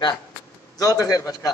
খা যত খেয়ে পাস খা।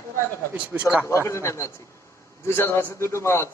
পিস পিস চলো, খা, খা, ওকে জন্য আমি আছি। দুই চার মাসে দুটো মাছ।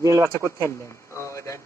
বিড়াল বাচ্চা করতে আনলেন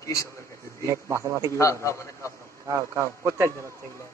কি সুন্দর খেতে দেখ কি খা বলে? খা খা খা। খাও খাও। করতে আনছে বাচ্চা এগুলো?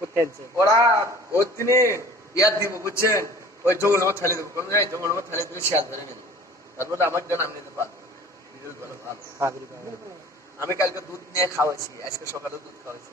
করতে আনছে ওরা ওর দিনে ইয়ার দিব বুঝছেন? ওই জঙ্গল আমার থালি দেবো। কোনো জঙ্গল আমার থালি দিলে শিয়াল ধরে নেবে। তারপরে আমার জন্য আমি নিতে পারব। আমি কালকে দুধ নিয়ে খাওয়াইছি আজকে সকালে দুধ খাওয়াইছি।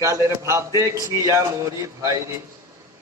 কালের ভাব দেখিয়া মরি ভাইরে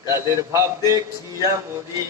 কালের ভাব দেখিয়া মরি।